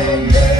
Amen.